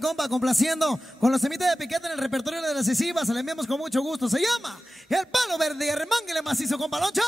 compa, complaciendo con los semites de piquete en el repertorio de las excesivas. Se le enviamos con mucho gusto. Se llama El Palo Verde. Arremánguele macizo, compa Loncho.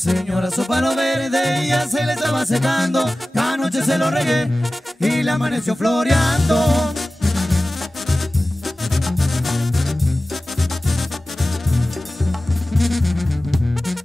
Señora, su palo verde ya se le estaba secando. Anoche se lo regué y le amaneció floreando.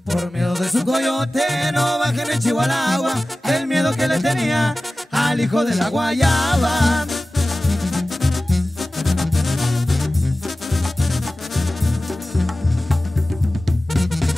Por miedo de su coyote no bajen el agua. El miedo que le tenía al hijo de la guayaba.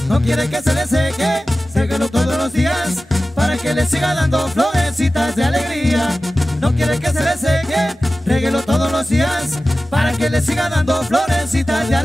No quiere que se le seque, séquelo todos los días para que le siga dando florecitas de alegría. No quiere que se le seque, réguelo todos los días para que le siga dando florecitas de alegría.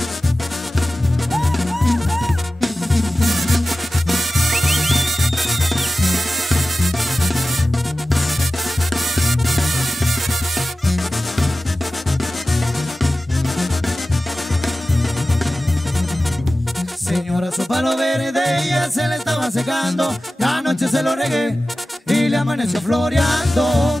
Su palo verde ya se le estaba secando. La noche se lo regué y le amaneció floreando.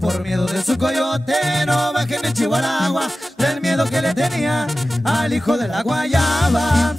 Por miedo de su coyote no bajen el chivo al agua. Del miedo que le tenía al hijo de la guayaba.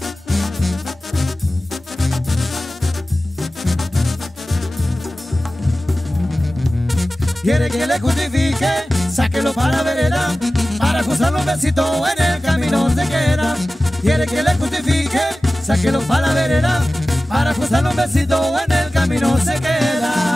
Quiere que le justifique, sáquelo para la vereda, para ajustarlo un besito en el camino se queda. Quiere que le justifique, sáquelo para la vereda, para ajustarlo un besito en el camino se queda.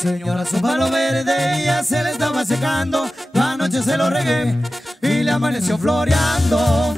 Señora, su palo verde ya se le estaba secando. La noche se lo regué y le amaneció floreando.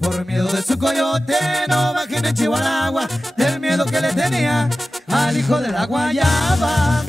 Por miedo de su coyote no chivo al agua. Del miedo que le tenía al hijo de la guayaba.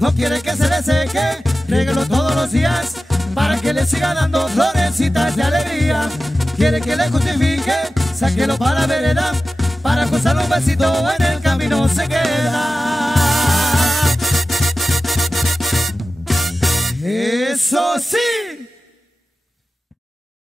No quiere que se le seque, régalo todos los días para que le siga dando florecitas de alegría. Quiere que le justifique, sáquelo para la vereda, para cruzar un besito en el camino se queda.